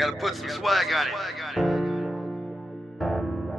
gotta put some swag on it.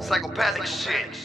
Psychopathic shit.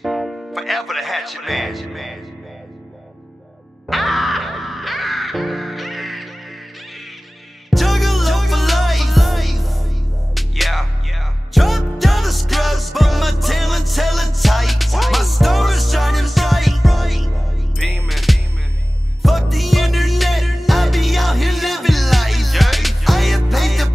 Forever the hatchet man.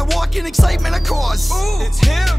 I walk in, excitement I cause. Ooh, it's him.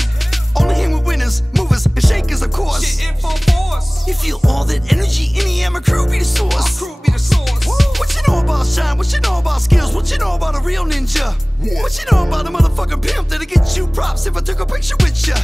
Only him with winners, movers, and shakers, of course. Shit in full force. You feel all that energy in the air, my crew be the source. Crew be the source. What you know about shine? What you know about skills? What you know about a real ninja? What what you know about a motherfucking pimp that'll get you props if I took a picture with ya?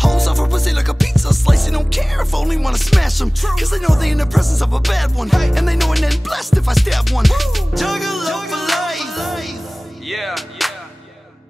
Holes off her pussy like a pizza slice, and don't care if I only wanna smash them. Cause they know they in the presence of a bad one. And they know it ain't blessed if I stab one. Juggalo for life. Yeah, yeah.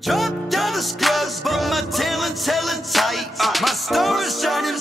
Drop down the scrubs, but my talent telling tight. My star is shining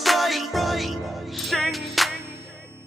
bright.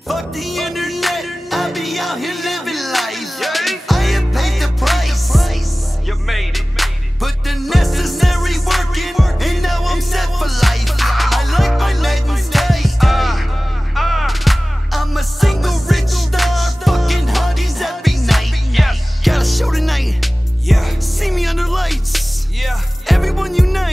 Fuck the internet, I be out here living life. I have paid the price. You made it.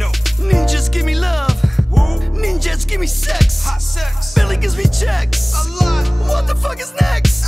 No. Ninjas give me love, Woo. ninjas give me sex. Hot sex. Billy gives me checks. A lot. What the fuck is next?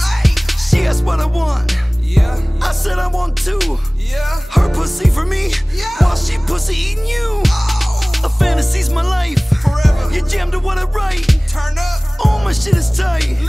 She asked what I want. Yeah, I said I want two. yeah. Her pussy for me, Yeah. while she pussy eating you. Oh. A fantasy's my life. Forever. You jammed to what I write. Turn up. All my shit is tight.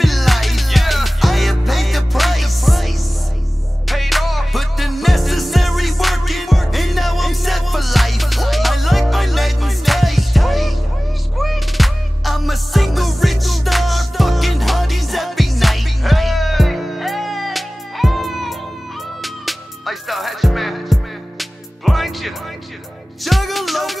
Juggalo